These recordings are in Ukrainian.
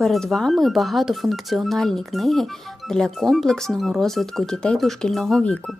Перед вами багатофункціональні книги для комплексного розвитку дітей дошкільного віку.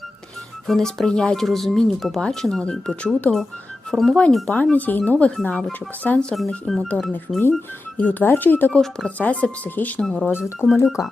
Вони сприяють розумінню побаченого і почутого, формуванню пам'яті і нових навичок, сенсорних і моторних вмінь, і утверджують також процеси психічного розвитку малюка.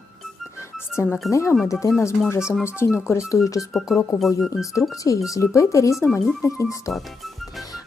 З цими книгами дитина зможе самостійно користуючись покроковою інструкцією зліпити різноманітних істот.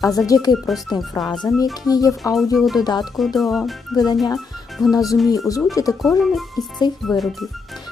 А завдяки простим фразам, які є в аудіододатку до видання, вона зуміє озвучити кожен із цих виробів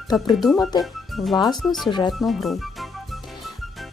та придумати власну сюжетну гру.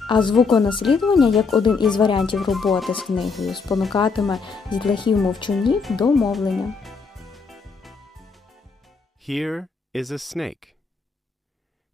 А звуконаслідування, як один із варіантів роботи з книгою, спонукатиме дітлахів мовчунів до мовлення. Here is a snake.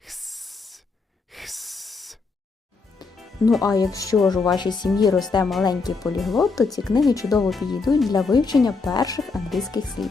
Хс, хс. Ну а якщо ж у вашій сім'ї росте маленький поліглот, то ці книги чудово підійдуть для вивчення перших англійських слів.